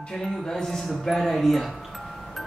I'm telling you guys, this is a bad idea.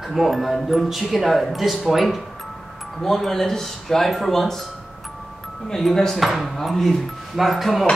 Come on, man. Don't chicken out at this point. Come on, man, let's just try it for once. Come on, you guys can come. I'm leaving. Man, come on.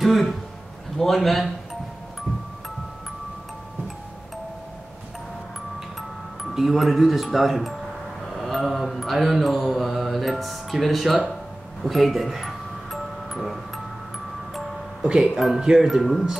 Dude, Come on, man. do you want to do this without him? Um, I don't know. Uh, let's give it a shot. Okay, then. Okay, um, here are the rules.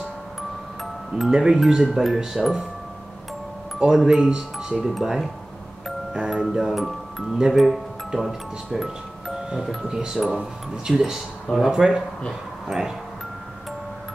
Never use it by yourself. Always say goodbye. And um, never taunt the spirit. Okay. Okay, so um, let's do this. You Alright. up for it? Yeah. Alright.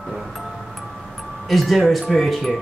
Uh, is there a spirit here?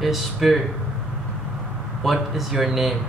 his spirit. What is your name?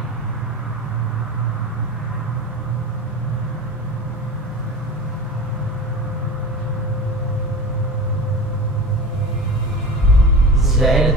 Z.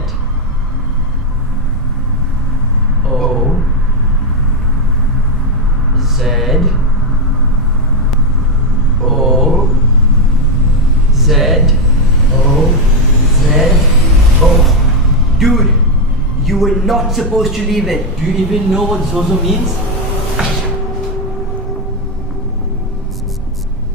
O. Z O Z O Z O Dude, you were not supposed to leave it. Do you even know what Zozo means?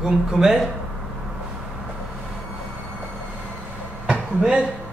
Kum Kumail? Kumail?